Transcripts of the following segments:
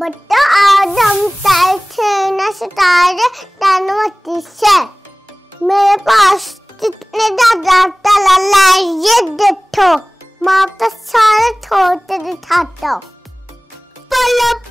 बट्टा आदम तैरना सितारे तनवती से मेरे पास कितने ज़्यादा तला ये देखो। माँ तो सारे छोटे दिखाता। पलब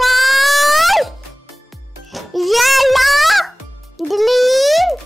पाल! Yellow green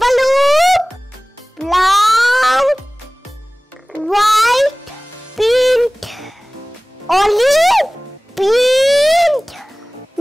blue brown pink, olive, pink.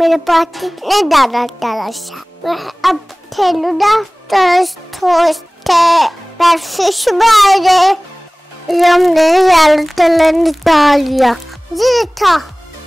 मेरे पास कितने ज्यादा तरस है मैं अब ठेलूदा तरस ठोसते पर फिश बारे हमने यार तले निकाल लिया ये था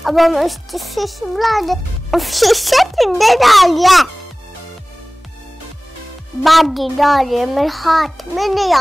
अब हम इस फिश बारे फिश कितने डाल लिया बादी डाल रही है मेरे हाथ में नहीं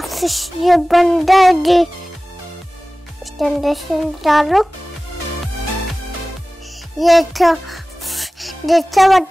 Fish ये बंदा अंदर से डालो। ये तो ये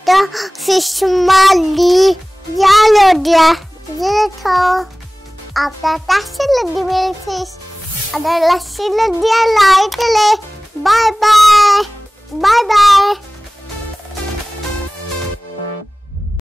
तो फ़िश माली या लो दिया। ये तो आपका कैसे लगी मेरी फ़िश? अगर लस्सी लग दिया बाय